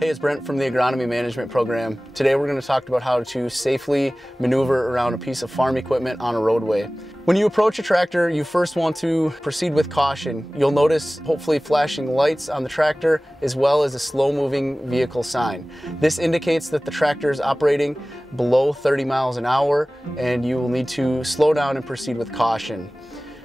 Hey, it's Brent from the Agronomy Management Program. Today we're going to talk about how to safely maneuver around a piece of farm equipment on a roadway. When you approach a tractor, you first want to proceed with caution. You'll notice hopefully flashing lights on the tractor as well as a slow moving vehicle sign. This indicates that the tractor is operating below 30 miles an hour and you will need to slow down and proceed with caution.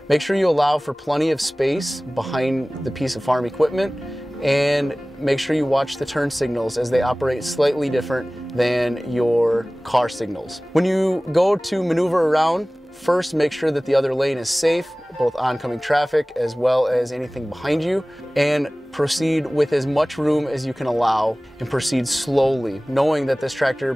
Make sure you allow for plenty of space behind the piece of farm equipment and make sure you watch the turn signals as they operate slightly different than your car signals. When you go to maneuver around, first make sure that the other lane is safe, both oncoming traffic as well as anything behind you, and proceed with as much room as you can allow and proceed slowly, knowing that this tractor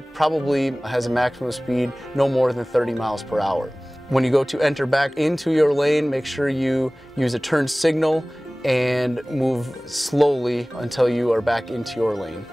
probably has a maximum speed no more than 30 miles per hour. When you go to enter back into your lane, make sure you use a turn signal and move slowly until you are back into your lane.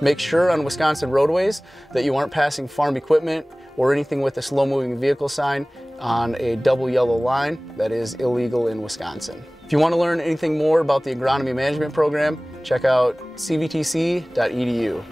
Make sure on Wisconsin roadways that you aren't passing farm equipment or anything with a slow moving vehicle sign on a double yellow line that is illegal in Wisconsin. If you want to learn anything more about the agronomy management program, check out cvtc.edu.